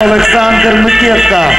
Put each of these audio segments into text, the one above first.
Олександр Микитка.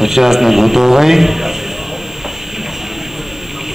Учасник готовий.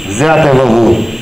Взяти вагу.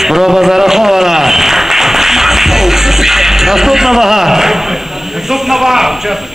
Спроба зарахована. Наступна вага. Наступна вага, учасник.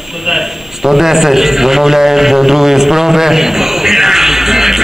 110 домовляє до другої спроби.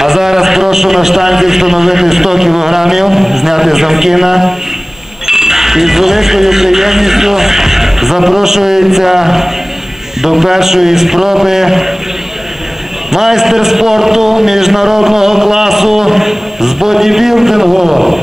А зараз прошу на штанзі встановити 100 кілограмів, зняти з замкіна. І з великою приємністю запрошується до першої спроби майстер спорту міжнародного класу з бодібілдингу.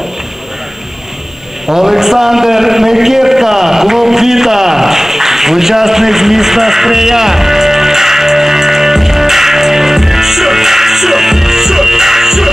Олександр Микитка, клуб Віта, учасник з міста Стрия. Все, все, все, все.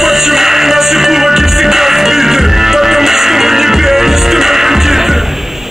Почему наши кулаки всегда сбиты? Потому что вы не пианисты, вы бандиты.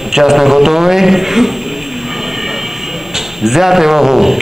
Учасник готовий. Взяти вагу.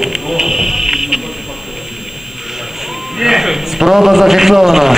Спроба зафіксована.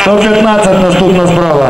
115 наступна стали.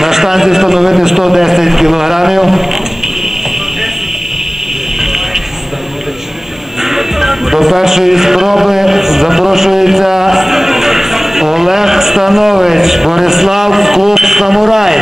На штанзі встановити 110 кілограмів. До першої спроби запрошується Олег Станович, Борислав, клуб Самурай.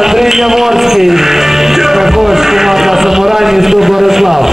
Готується Андрій Яворський, також команда Самурай, місто Борислав.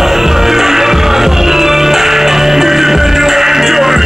Мы тебя не волонтеры.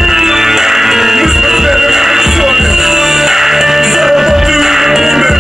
Мы спортсмены в зоне. Зарабатываем умер.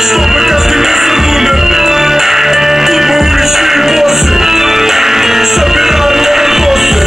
Чтобы каждый месяц умер. Тут мы уличные боссы. Собираем лайкосы.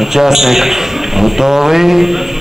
Учасник готовий.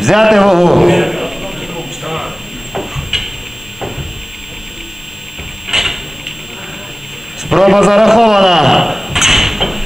Взяти вагу. Спроба зарахована.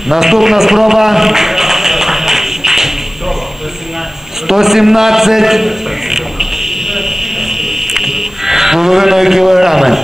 Наступна спроба. 117 з половиною кілограми.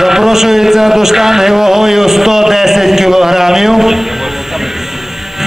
Запрошується до штанги вагою 110 кілограмів.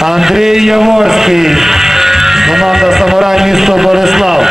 Андрій Яворський. Команда Самурай місто Борислав.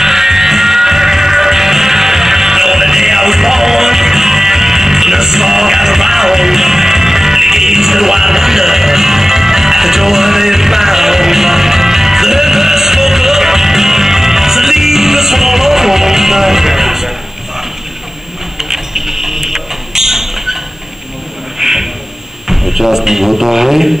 Учасник готовий.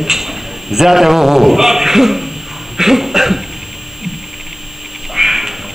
Взяти вагу.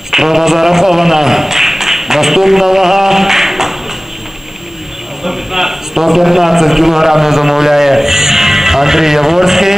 Спроба зарахована. Наступна вага. 115 кілограмів замовляє Андрій Яворський.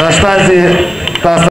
На штанзі та